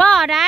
บ่ได้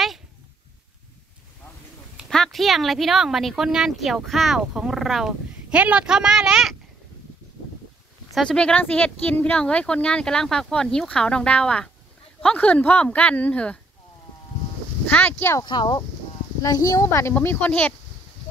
พักเที่ยงเลยพี่น้องบันนี้คนงานเกี่ยวข้าวของเรา เห็นรถเข้ามาแล้วสาวสุเรียกำลังสิเฮ็ดกินพี่น้องเฮ้ยคนงานกำลังพักผ่อนหิวเขาวน้องดาวอะห้องคืนพร้อมกันเหอะข้าเกี่ยวเขาวแล้วหิวบัดนี้บ่มีคนเฮ็ด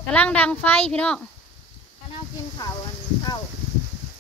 กำลังดังไฟพี่น้องข้าวกินข้าวอันข้าว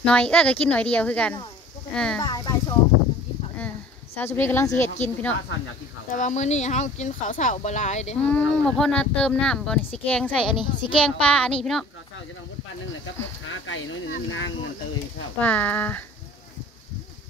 หน่อยเอ้อก็กินหน่อยเดียวคือกันหน่อยปกติอ่าบ่ายบ่ายสองกินข้าวอ่า สาวสุเรียกำลังสิเฮ็ดกินพี่น้องสั่นอยากกินข้าวแต่ว่ามื้อนี้เฮากินข้าวเช้าบ่หลายเด้อืมบ่พอนะเติมน้ำบ่นี่สิแกงใส่อันนี้สิแกงปลาอันนี้พี่น้องข้าวเช้าจะต้องมุดปั้นนึงแหละครับขาไก่น้อยหนึ่งนางมันเตยข้าวปลา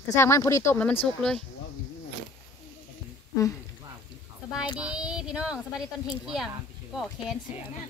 กระช่างมันพอดีต้มให้มันสุกเลยอืมสบายดีพี่น้องสบายดีตอนเที่ยงเที่ยงๆก็แคนเสือนะ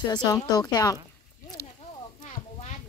เสือสองตัวแค่ออก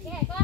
แก่ก็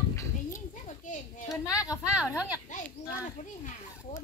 เพิ่นมากกับฝ้าวเท่าอยากได้ผัวคนที่หาคน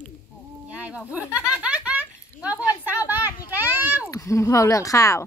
ยายบอกเพิ่นก็เพิ่นเศร้าบ้านอีกแล้วเราเรื่องข้าว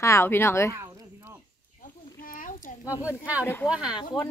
ข้าวพี่น้องเอ้ยข้าวเด้อพี่น้องว่าเพิ่นข้าวได้ผัวหาคน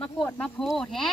มาโพดมาโพแท้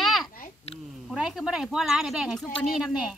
อืมผู้ใดคือบ่ได้ผัวร้ายได้แบ่งให้ซุปเปอร์นี่น้ำแหน่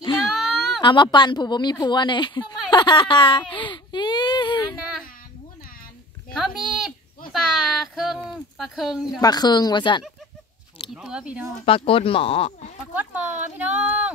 พี่น้องเอามาปั่นผู้บ่มีผัวเนี่ยทำไมล่ะอันน่ะเขามีปลาเคิงปลาเคิงปลาเคืองว่าซั่น กี่ตัวพี่น้องปลากดหมอปลากดหมอพี่น้อง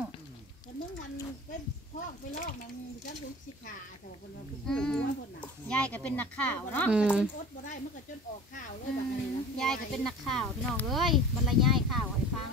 คนนึงมันเป็นพ่อกไปลอกมันจังลุกสิขาแต่ว่าคนเราคือหัวคนน่ะยายก็เป็นนักข่าวเนาะอืมอดบ่ได้มันก็จนออกข้าวเลยแบบนี้นะยายก็เป็นนักข่าวพี่น้องเอ้ยบรรยายข่าวให้ฟัง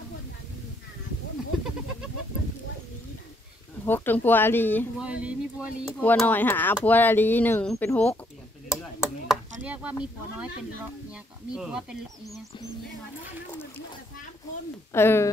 หกถึงผัวอาลีผัวลีมีผัวลีผัวน้อยหาผัวอาลีหนึ่งเป็นหกเปลี่ยนไปเรื่อยๆพวกนี้นะ เขาเรียกว่ามีผัวน้อยเป็นเลาะเนี่ยก็มีผัวเป็นเลาะเนี่ยมีเมียน้อยสามคนเออ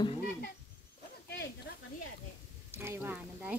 เก่งจะรักกระเดียดเนี่ยยายว่านั่นได้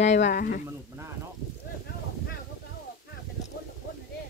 ยายว่ามนุษย์มาหน้าเนาะเขาออกข้าวเขาก็ออกข้าวแต่ละคนละคนน่ะเด้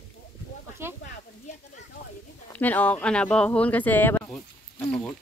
หัวบ่าวบ่าวเป็นเฮียก็เลยซ้อยอย่างนี้แต่ละแม่นออกอันน่ะบ่ฮู้นกระแสบ่อัปปะบุตร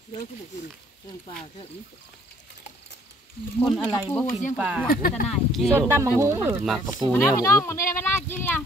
คนอะไรบ่กินปลาจะไหนสดตำบักหุ่งหมักกระปูมาเนี่แล้ยวพี่น้องมันได้เวลากินละ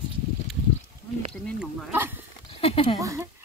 มันจะเม่นหมองหน่อย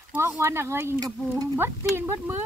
เพราะวันน่ะเคยกินกระปูบดตีนบดมือ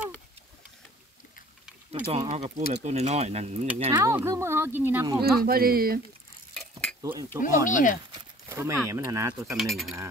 ตัวต้องเอากระปูเลยตัวน้อยๆนั่นมันยังไงเอ้าคือมือเขากินอยู่นะของอืมเนาะพอดีตัวตัวอ่อนมันน่ะตัวแม่มันหนนะตัวซ้ำหนึ่งหนนะ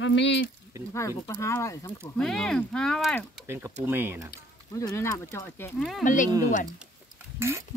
มันมีเป็นไผ่เป็นผมก็หาไว้ทั้งถั่วแม่หาไว้เป็นกระปูแม่น่ะมันอยู่ในน้ำมาเจาะแจ๊ะมันเล็งด่วน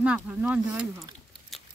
มากนอนเฉยอยู่ค่ะ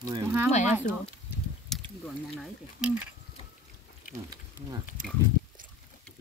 เมื่อยหาไว้นะสูด่วนมองไหนสิ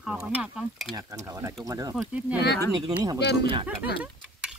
เขาก็อยากกันอยากกันเขาก็ได้จกมาเด้อโคตรจิ๊บเนี่เนี่ยยกินนี่ก็อยู่นี่ครับบ่อยากกัน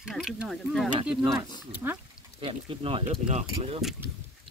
น่าจิ๊บหน่อยจังอยากกินน้อยแถมกินน้อยเด้อพี่น้องมาเด้อ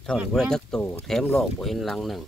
เท่าไหร่ก็ได้จักโตแถมโลกบ่เห็นลังหนึ่ง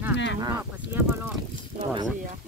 หน้าของรอบก็เสียบ่รอบนอน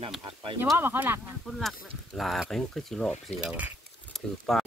น้ำหักไปอย่าว่าว่าเขาหลักนะคนหลักเลยลาก็ยังคือสิรอบเสียวะถือปลา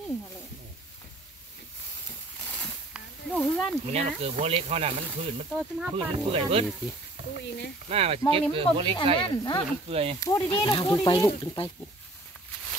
ดูเพื่อนมันเนี่ยมันเกิดหัวเล็กเขาน่ะมันพื้นมันโตขึ้นห้าพื้นปันมันเปื่อยเบิดที่ตู้อีนี่มาว่าจะเก็บเกิดหัวเล็กใส่พื้นมันเปื่อยพูดดีๆลูกพูดึดงไปดีลูกดึงไป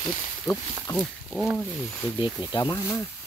อึ๊บอึ๊บเอาโอ้ยเด็กๆนี่ก็มามาๆ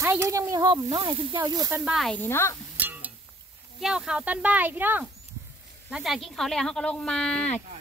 ให้อยุยังมีห่มเนาะให้คุณเจ้าอยู่ต้นบ่ายนี่เนาะเกี่ยวเขาต้นบ่ายพี่น้อง หลังจากกินเขาวแล้วเขาก็ลงมา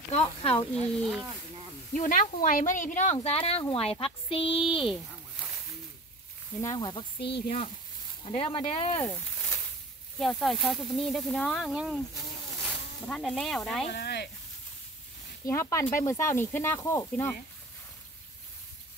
เกาะเขาอีก อยู่หน้าห่วยเมื่อนี้พี่น้องจ้าหน้าห่วยพักซี อยู่หน้าห่วยพักซีพี่น้อง มาเด้อ มาเด้อเกี่ยวซอยซอยสุปนีเด้อพี่น้องยังมาท่านได้แล้วได้ ที่ห้าปั่นไปมือเศร้านี่ขึ้นหน้าโคกพี่น้อง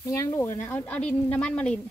มียังลูกเลยนะ เอาเอาดินน้ำมันมาลิน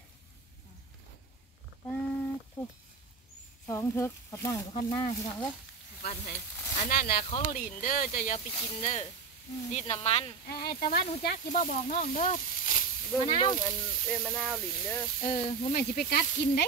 ป้าดโถสองเทิกขับนั่งกับขันหน้าพี่น้องเอ้ยปันไหนอันนั้นน่ะของลินเด้อจะอย่าไปกินเด้อดิดน้ำมันไอ้ไอ้ตะวันหูจักที่บ่บอกน้องเด้อ เบิ่งมะนาว เบิ่งอันเอ้ยมะนาวลินเด้อเออว่าแม่นสิไปกัดกินได้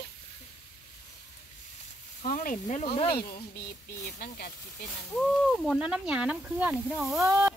ของเล่นเด้อขลูอกงเด้อลินบีบบีบมันกัดสิเป็นอันอู้หมุนเอาน้ำหยาน้ำเครื่องนี่พี่น้องเอ้ย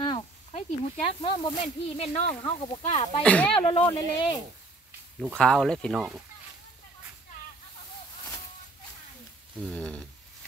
อ้าวใครสิหูจักเนาะบ่แม่นพี่แม่นน้องเฮาก็บ่กล้าไปแล้วโลดๆเล่ๆลูกค้าวเลยพี่น้องอืม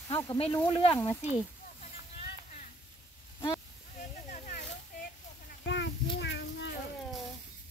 เขาก็ไม่รู้เรื่องนะสิเออ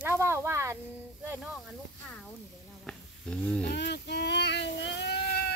เราบอกว่าอันเอ้ยน้องอันลูกขาวนี่เลยเราว่า อืม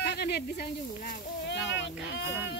ถ้ากันเห็ดไปช่างอยู่แล้วเจ้าอันนี้อันนั้น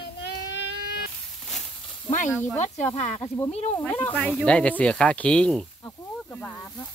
ไม่ม่เบิดเสื้อผ้าก็สิบ่มีนุ่งเลยเนาะได้แต่เสือค่าคิงเอาคู่กับบาปเนาะ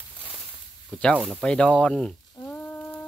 ผู้เจ้าน่ะไปดอนเออ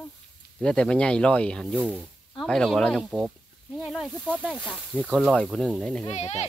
เหลือแต่ไม่ใหญ่ลอยหันอยู่เอาไปเราบอกเรายังปบไม่ใหญ่ลอยคือป๊บได้จ้ะมีคนลอยผู้หนึงได้ในเฮือนกระเจ้า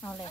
เอาเลย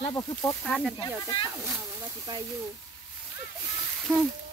แล้วบอกคือป๊บพันจ้ะเดี๋ยวจะเขาเอาว่าสิไปอยู่เอ้า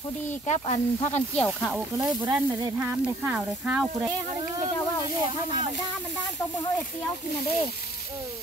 พอดีกับอันพากันเกี่ยวเขาวก็เลยบุรันได้ทามได้ข้าวได้ข้าวผู้ใดเอ้เขาได้ยินเขาเจ้าว่าอยู่ข้างไหนมันด้านมันด้านตรงมือเขาเห็ดเตี้ยวกินน่ะเด้เออ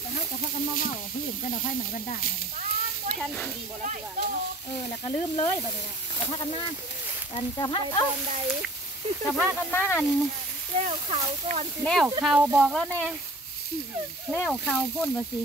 แต่เขาจะพากันมาเว่าพี่อื่นกันเอาไผ่ไหนมันด้านน่ะเด้ฉันกินบ่ละสิว่าเนาะเออแล้วก็ลืมเลยบัดนี้น่ะจะพากันมาอันจะพาไปตเอ้าอนใดจะพากันมาอันแล้วเขาก่อนสิแล้วเขาบอกแล้วแน่แล้วเขาพ่นมาสิ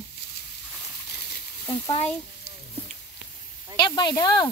ต้องไป เอฟไวเดอร์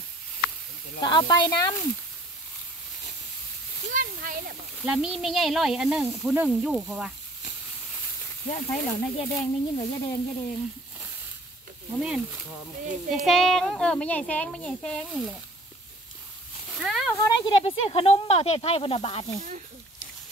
ก็เอาไปน้ำเพื่อนไผแหละบ่แล้วมีไม่ใหญ่ลอยอันหนึ่งผู้หนึ่งอยู่เพราะว่าเพื่อนไผเหล่านะยาแดงได้ยินว่ายาแดงยาแดงโมแม่นยายแซงเออไม่ใหญ่แซงไม่ใหญ่แซงนี่แหละอ้าวเขาได้ที่ได้ไปซื้อขนมเบาเทศไทยพนบาทนี่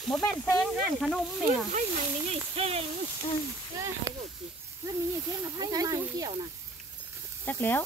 โมแม่นแซงห้านขนมเนี่ยไผใหม่นี่ไงแซงเออเพื่อนนี่แซงน่ะไผใหม่เกี่ยวน่ะจักแล้ว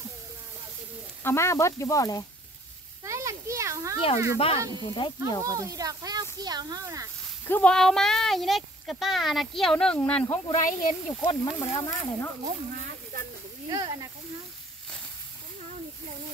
เอามาเบิดอยู่บ่เลยใส่ละเกี่ยวเฮาเกี่ยวอยู่บ้านเห็นได้เกี่ยวก็ดิดอกไผเอาเกี่ยวเฮาน่ะ คือบ่เอามาอยู่ในกระตาน่ะเกี่ยวหนึ่งนั่นของกูไรเห็นอยู่ก้นมันบ่ได้เอามาเลยเนาะงมหาเอออันนั้นของเฮาของเฮานี่เกี่ยวนี่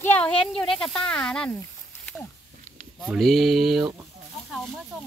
เกี่ยวเห็นอยู่ในกระตานั่นบุเรียวเอาเขาเมื่อส่ง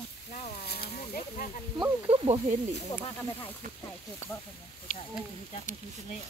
มึงคือบ่เห็นหลิตัวพากันไปถ่ายคลิปถ่ายคลิปบ่เพิ่นว่าไปถ่ายได้สิจักมันคือสิเละ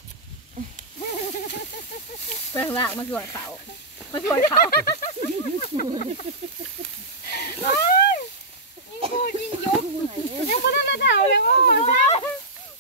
เพิ่นละมาช่วยเขามาช่วยเขายิ่งพูดยิ่งยกยังบ่ได้มาเฒ่าเลยโง่แล้ว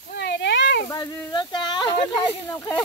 เมื่อยเด้บาดีแล้วจ้าไทยกินน้ำแข็ง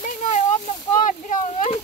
เล็กน้อยอมน้ำก้อนพี่น้องเอ้ย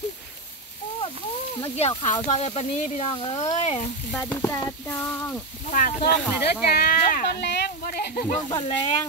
โอ้โหมาเกี่ยวขาวซอยปานี้พี่น้องเอ้ยบาดีจ้าพี่น้อง ฝากช่องหน่อยเด้อจ้าลงตอนแรงบ่ได้ช่องตอนแรง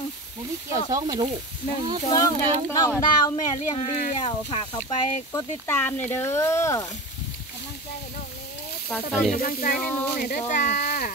เกี่ยวช่องไม่รู้หนึ่งสช่อองงสามน้องดาวแม่เลี้ยงเดียวฝากเขาไปกดติดตามหน่อยเด้อกำลังใจให้น้องเล็กฝากเป็นกำลังใจให้หนูหน่อยเด้อจ้า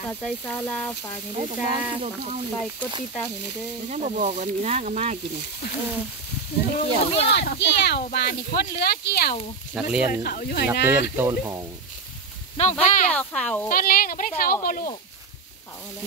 ฝากใจซาลาฝากหน่อยเด้อจ้าฝากเขาไปกดติดตามหน่อยเด้อฉันบอกบอกกันนี่นะก็มากินเกี่ยวมีอดเกี่ยวบานนี่คนเหลือเกี่ยว นักเรียนนักเรียนโตนหอง น้องมาผ้าเกี่ยวเขาตอนแรกน่ะไม่ได้เข้าบ่ลูก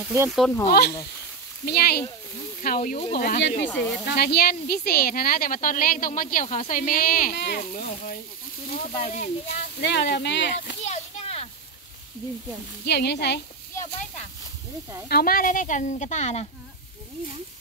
นักเรียนต้นหองเลยไม่ใหญ่เขาอยู่บ่วะเรียนพิเศษเนาะนักเรียนพิเศษนะแต่ว่าตอนแรกต้องมาเกี่ยวเขาซอยแม่สบายดีแล้วแล้วแม่เกี่ยวอยู่ในไสเกี่ยวไม่จ้ะเอามาได้ได้กันกระตาน่ะ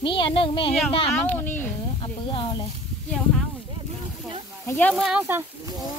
มีอันหนึ่งแม่เห็นด้ามมันเออเอาปื้อเอาเลยเกี่ยวเฮา ให้เยอะเมื่อเอาซะ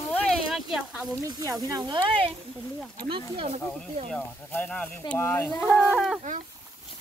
โอ้ยมาเกี่ยวเขาบ่มีเกี่ยวพี่น้องเอ้ยเป็นเรื่องเอามาเกี่ยวแล้วก็สิเกี่ยวใช้หน้าลืมควาย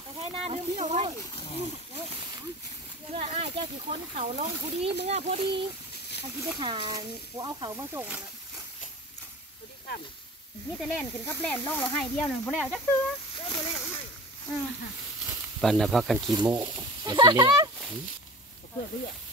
ไปใช้หน้าลืมเกี่ยวไว้เมื่ออ้ายเจ้าสิคนเขาลงพอดีเมื่อพอดีเขาคิดจะทานกูเอาเขามาส่งน่ะนี่แต่เล่นขึ้นกับเล่นลงเราให้เดียวหนึ่งพอแล้วจักเสืออ่าปันนะพักกันขี้โม่อย่าไปเรียกเพื่อเรียกเขา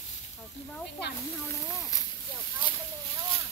ที่เว้าขวัญเอาแล้วเกี่ยวเขาไปแล้วอะ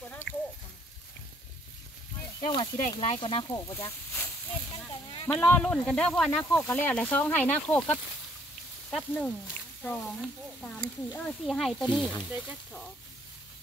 กว่าหน้าโคกเจ้าว่าสิได้อีกไล่กว่าหน้าโคกป่ะจ๊ะมันรอรุ่นกันเด้อเพราะว่าหน้าโคกก็แล้วแหละสองไห้หน้าโคกกับกับหนึ่งสองสามสี่เออสี่ไห้ตัวนี้เลยจะขอ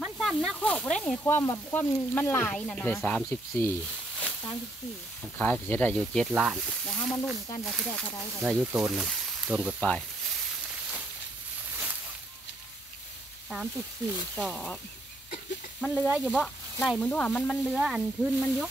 มันสั้นหน้าโคกบ่ได้เนี่ยความแบบความมันหลายน่ะนะได้สามสิบสี่สามสิบสี่ขายก็จะได้อยู่เจ็ดล้านเดี๋ยวเรามาลุ้นกันว่าสิได้เท่าไรได้อยู่โตนหนึ่งโตนกดปลาย สามสิบสี่สอบมันเหลืออยู่บ่ไล่มึงดูว่ามันมันเหลืออันพื้นมันอยุ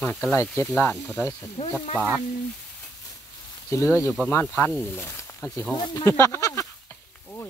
มันก็ไล่เจ็ดล้านเท่าไรสักพื้นจักมันบาทอันสิเหลืออยู่ประมาณพันนี่แหละพันสี่หกพื้นมันน่ะเด้อโอ้ย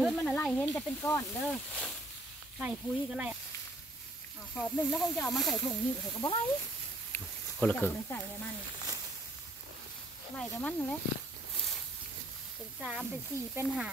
พื้นมันอะไรเห็นจะเป็นก้อนเด้อไล่ปุ๋ยก็ไล่อ่าขอบหนึ่งแล้วคงจะเอามาใส่ถุงนี่ใส่กระบอกไล่คนละครึ่งจะเอาไปใส่ให้มันไล่กับมันนั่นแหละ เป็นสามเป็นสี่เป็นหา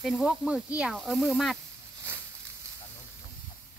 เป็นหกมือเกี่ยว เออมือมัด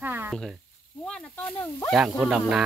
ค่ะเฮ้ยง่วนน่ะตัวหนึ่งเบิดจ้างคนดำนา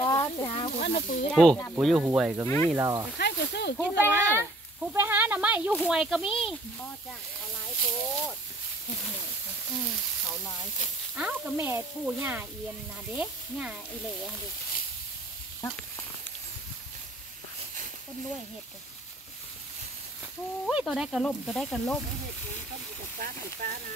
ก็จะเอาคนมาปื้อผู้ผู้อยู่ห่วยก็มีเราอะใครจะซื้อผู้กินไปแล้วหาผู้ไปหาหน่ะไม่อยู่ห่วยก็มีพ่อจ้ะเอาหลายโคตรเขาลายสิเอ้ากับแม่ปู่ย่าเอียนนะเด็กย่าไอเหล่เด็กต้นรวยเห็ดเลย โอ้ยตัวได้กระล่มตัวได้กระล่ม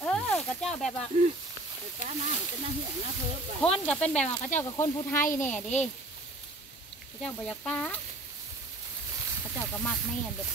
เออกระเจ้าแบบว่าคนก็เป็นแบบว่ากระเจ้ากับคนผู้ไทยแน่เดิกระเจ้าบอยากป้ากระเจ้าก็มักแม่นแบบ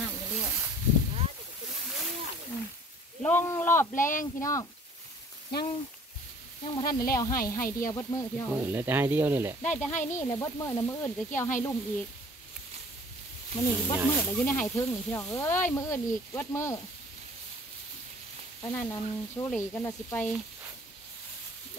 นั่นเรื่อยๆอืมลงรอบแรงพี่น้องยังยังบ่ทันได้แล้วให้ให้เดียวเบดมือพี่น้องเออแล้วแต่ให้เดียวนี่แหละได้แต่ให้นี่เลยเบดมือนะมืออื่นก็เกี่ยวให้ลุ่มอีก มันนี่เบดมือเลยอยู่ในให้ถึงนี่พี่น้องเอ้ยมืออื่นอีกเบดมือเพราะนั้นอันโชว์เหลกันว่าสิไป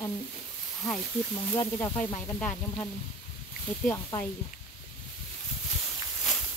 อันถ่ายคลิปหมองเพื่อนก็จะไฟไหม้บันดาลยังบ่ทันได้เตื่องไปอยู่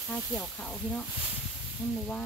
ถ้าเกี่ยวเขาพี่น้องยังไม่ว่า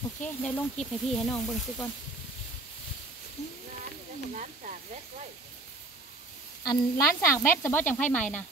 โอเคเดี๋ยวลงคลิปให้พี่ให้น้องเบิ่งซิก่อนอันร้านสากแบตจะบ่จังไฟใหม่นะ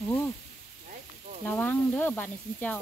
โอ้ระวังเด้อบัดนี้สินเจ้า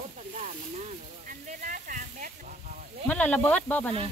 มันละระเบิดบ่บัดนี้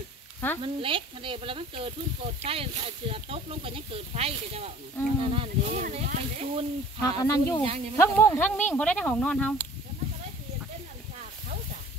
ฮะ มันเล็กมันเด็กเวลามันเกิดทุ่นโกดไฟไอ้เสือตกลงไปยังเกิดไฟก็จะบอกอืม นั่นเด้ไปจูนเฮาอันนั้นอยู่ทั้งมุ้งทั้งมิ่งพอได้ในห้องนอนเฮา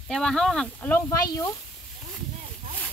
แต่ว่าเฮาหักลงไฟอยู่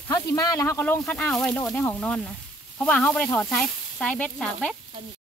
เฮาสิมาแล้วเฮาก็ลงคันอ้าวไว้โลดในห้องนอนนะเพราะว่าเฮาบ่ได้ถอดสายสายเบ็ดสากเบ็ดเขามี